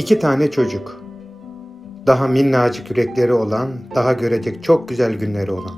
İki tane çocuk. Daha minnacık yürekleri olan, daha görecek çok güzel günleri olan.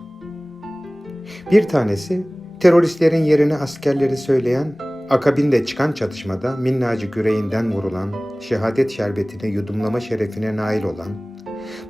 Bir tanesi teröristlerin yerine askerleri söyleyen, akabinde çıkan çatışmada minnacık yüreğinden vurulan, şehadet şerbetini yudumlama şerefine nail olan,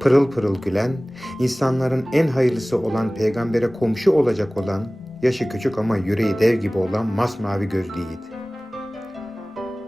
pırıl pırıl gülen, insanların en hayırlısı olan peygambere komşu olacak olan, yaşı küçük ama yüreği dev gibi olan masmavi gözlü.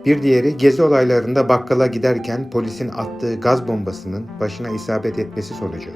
Bir diğeri gezi olaylarında bakkala giderken polisin attığı gaz bombasının başına isabet etmesi sonucu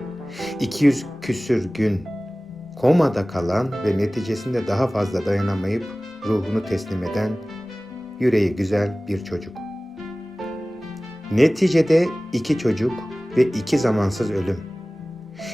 200 küsür gün komada kalan ve neticesinde daha fazla dayanamayıp ruhunu teslim eden yüreği güzel bir çocuk. Neticede iki çocuk ve iki zamansız ölüm.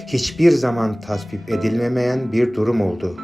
Hiçbir zaman tasvip edilmemeyen bir durum oldu.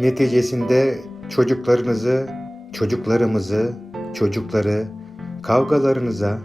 Neticesinde çocuklarınızı, çocuklarımızı, çocukları kavgalarınıza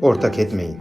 ortak etmeyin.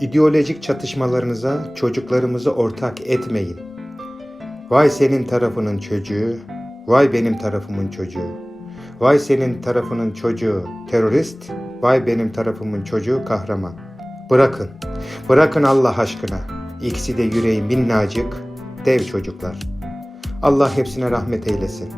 İdeolojik çatışmalarınıza çocuklarımızı ortak etmeyin. Vay senin tarafının çocuğu, vay benim tarafımın çocuğu. Vay senin tarafının çocuğu terörist, vay benim tarafımın çocuğu kahraman. Bırakın, bırakın Allah aşkına. İkisi de yüreği minnacık, dev çocuklar. Allah hepsine rahmet eylesin.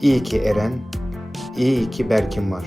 İyi ki Eren, iyi ki Berkim var.